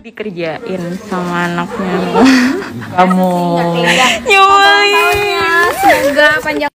dikerjain sama anaknya Kamu nyulik Semoga panjang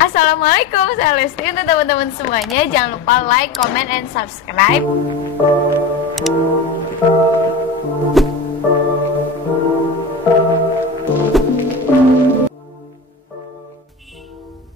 Assalamualaikum, saya Lesti untuk teman-teman semuanya. Jangan lupa like, comment, and subscribe.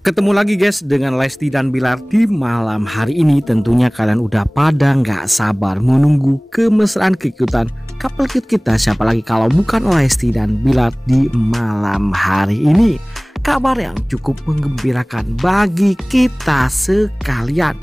Ketemu lagi guys dengan Lesti dan Bilar di malam hari ini. Tentunya kalian udah pada nggak sabar menunggu kemesraan keikutan couple cute kita. Siapa lagi kalau bukan Lesti dan Bilar di malam hari ini? Kabar yang cukup menggembirakan bagi kita sekalian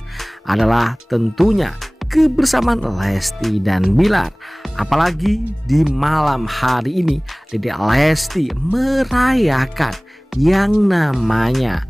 adalah tentunya kebersamaan Lesti dan Bilar. Apalagi di malam hari ini Dede Lesti merayakan yang namanya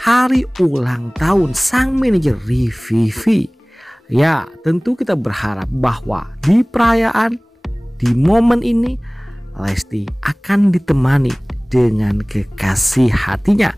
hari ulang tahun sang manajer Rivivi. Ya, tentu kita berharap bahwa di perayaan di momen ini Lesti akan ditemani dengan kekasih hatinya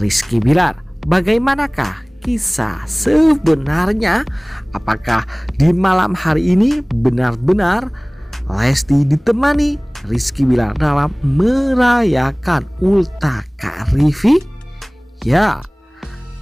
Rizky Bilar. Bagaimanakah kisah sebenarnya? Apakah di malam hari ini benar-benar Lesti ditemani Rizky Bilar dalam merayakan Ulta Rivi? Ya,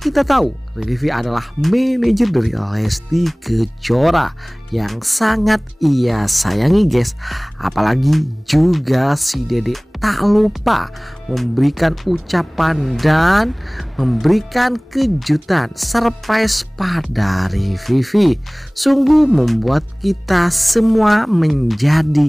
kita tahu Rivi adalah manajer dari Lesti Kejora yang sangat ia sayangi guys. Apalagi juga si Dede tak lupa memberikan ucapan dan memberikan kejutan surprise pada Rivi. Sungguh membuat kita semua menjadi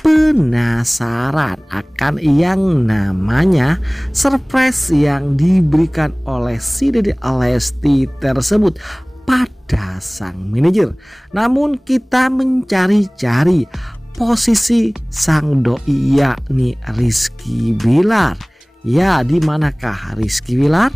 penasaran akan yang namanya surprise yang diberikan oleh si Dede Lesti tersebut pada sang manajer. Namun kita mencari-cari posisi sang doi yakni Rizky Bilar. Ya, di manakah Rizky Bilar?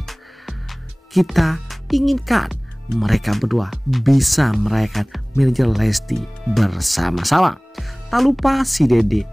Kita inginkan mereka berdua bisa merayakan manajer Lesti bersama-sama. Tak lupa si Dede.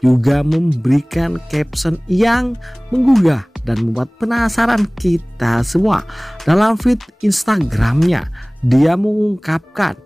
Juga memberikan caption yang menggugah dan membuat penasaran kita semua. Dalam feed Instagramnya, dia mengungkapkan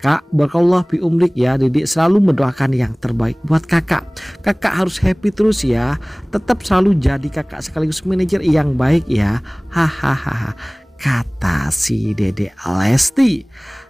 Kak berkallah fi umrik ya Dedek selalu mendoakan yang terbaik buat kakak. Kakak harus happy terus ya. Tetap selalu jadi kakak sekaligus manajer yang baik ya. Hahaha Kata si Dede Lesti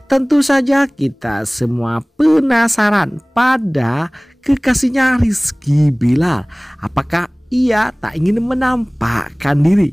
Tentu saja kita semua penasaran pada kekasihnya Rizky Bilal. Apakah ia tak ingin menampakkan diri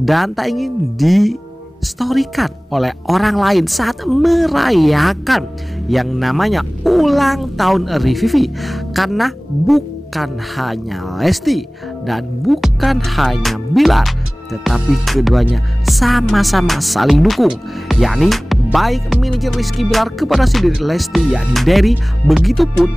dan tak ingin di storykan oleh orang lain saat merayakan yang namanya ulang tahun Rivivi karena bukan hanya Lesti dan bukan hanya Bilar tetapi keduanya sama-sama saling dukung yakni baik manajer Rizky Bilar kepada si Dede Lesti yakni Derry. Begitupun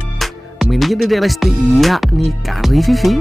manajer Dede Lesti yakni Kak Rivivi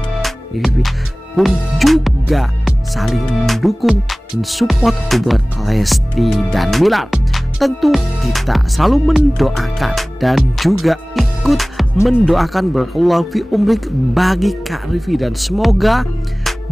pun juga saling mendukung mensupport hubungan Lesti dan Bilar. Tentu kita selalu mendoakan dan juga ikut mendoakan barakallahu fi umrik bagi Kak Rivi dan semoga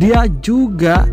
dia juga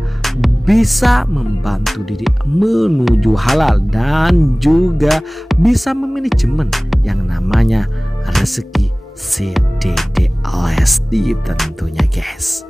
bisa membantu diri menuju halal dan juga bisa memanajemen yang namanya rezeki CDD Lesti tentunya guys.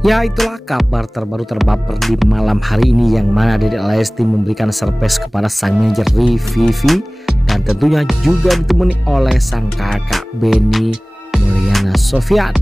Ya itulah kabar terbaru terbaper di malam hari ini yang mana Dede Lesti memberikan surprise kepada sang manajer Vivi dan tentunya juga ditemani oleh sang kakak Benny Mulyana Sofian.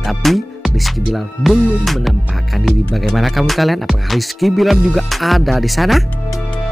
Tapi Rizky Bilar belum menampakkan diri. Bagaimana kamu kalian? Apakah Rizky Bilar juga ada di sana?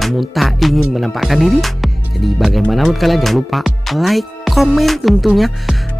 Namun tak ingin menampakkan diri. Jadi bagaimana menurut kalian? Jangan lupa like, komen tentunya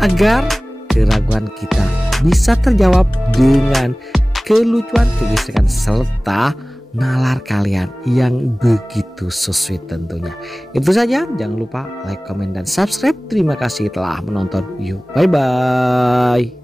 agar keraguan kita bisa terjawab dengan kelucuan, kegesikan serta nalar kalian yang begitu sesuai tentunya. Itu saja, jangan lupa like, komen, dan subscribe. Terima kasih telah menonton. Yuk, bye-bye.